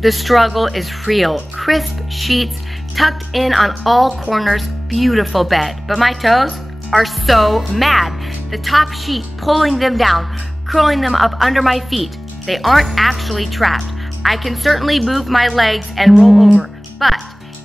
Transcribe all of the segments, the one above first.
The struggle is real. Crisp sheets tucked in on all corners, beautiful bed. But my toes are so mad. The top sheet pulling them down, curling them up under my feet. They aren't actually trapped. I can certainly move my legs and roll mm. over, but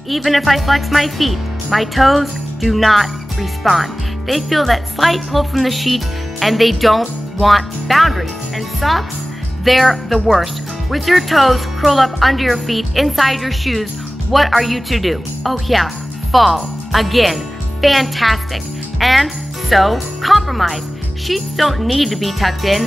even if I flex my feet, my toes do not respond. They feel that slight pull from the sheet and they don't want boundaries. And socks, they're the worst. With your toes curled up under your feet, inside your shoes, what are you to do? Oh yeah, fall. Again, fantastic. And so, compromise. Sheets don't need to be tucked in.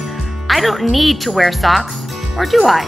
I don't need to wear socks, or do I?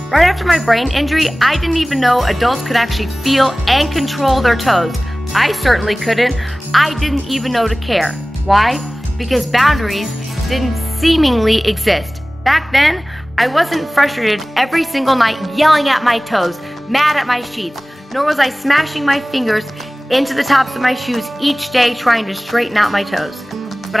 Right after my brain injury, I didn't even know adults could actually feel and control their toes. I certainly couldn't. I didn't even know to care. Why? Because boundaries didn't seemingly exist. Back then, I wasn't frustrated every single night yelling at my toes, mad at my sheets, nor was I smashing my fingers into the tops of my shoes each day trying to straighten out my toes. But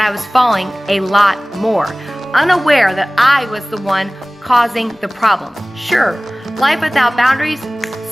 I was falling a lot more, unaware that I was the one causing the problem. Sure, life without boundaries,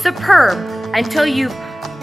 superb until you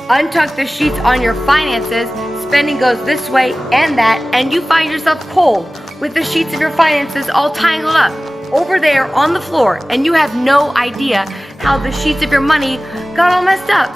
untuck the sheets on your finances, spending goes this way and that, and you find yourself cold with the sheets of your finances all tangled up over there on the floor, and you have no idea how the sheets of your money got all messed up,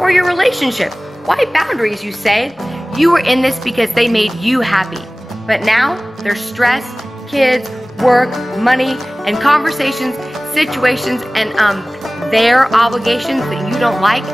or your relationship. Why boundaries, you say? You were in this because they made you happy. But now there's stress, kids, work, money, and conversations, situations, and um, their obligations that you don't like.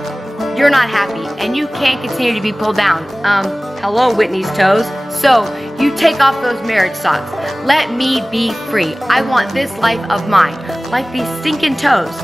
You're not happy, and you can't continue to be pulled down. Um, hello, Whitney's toes. So you take off those marriage socks. Let me be free. I want this life of mine, like these stinking toes.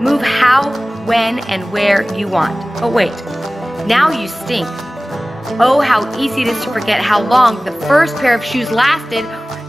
Move how, when, and where you want. Oh, wait. Now you stink. Oh, how easy it is to forget how long the first pair of shoes lasted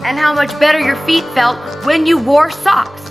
and how much better your feet felt when you wore socks.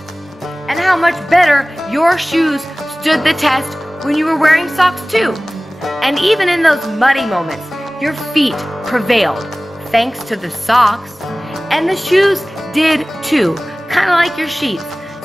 And how much better your shoes stood the test when you were wearing socks too. And even in those muddy moments, your feet prevailed thanks to the socks. And the shoes did too, kind of like your sheets.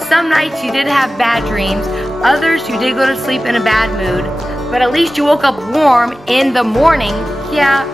Some nights you did have bad dreams, others you did go to sleep in a bad mood, but at least you woke up warm in the morning. Yeah,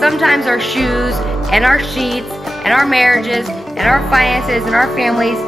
sometimes our shoes and our sheets and our marriages and our finances and our families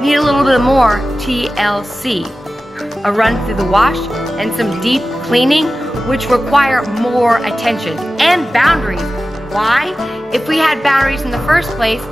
need a little bit more TLC. A run through the wash and some deep cleaning, which require more attention and boundaries. Why? If we had boundaries in the first place,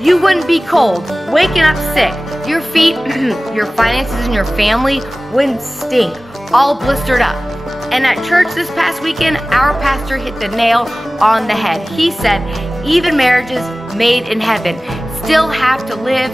you wouldn't be cold, waking up sick. Your feet, your finances, and your family wouldn't stink, all blistered up. And at church this past weekend, our pastor hit the nail on the head. He said, even marriages made in heaven still have to live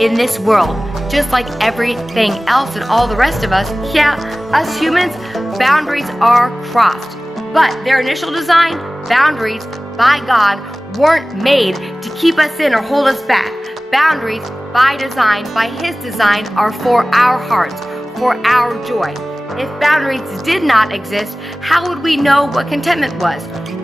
in this world, just like everything else and all the rest of us. Yeah, us humans, boundaries are crossed. But their initial design, boundaries by God, weren't made to keep us in or hold us back. Boundaries by design, by His design, are for our hearts, for our joy. If boundaries did not exist, how would we know what contentment was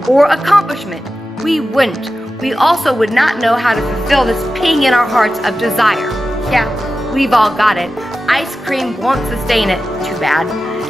or accomplishment? We wouldn't. We also would not know how to fulfill this ping in our hearts of desire. Yeah, we've all got it. Ice cream won't sustain it, too bad.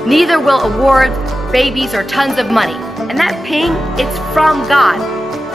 Neither will awards, babies, or tons of money. And that ping, it's from God.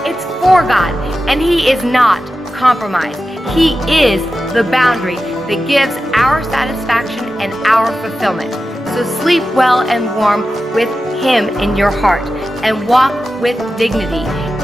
It's for God, and He is not compromised. He is the boundary that gives our satisfaction and our fulfillment. So sleep well and warm with Him in your heart and walk with dignity,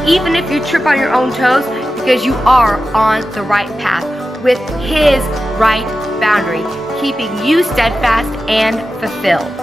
even if you trip on your own toes, because you are on the right path with His right boundary, keeping you steadfast and fulfilled.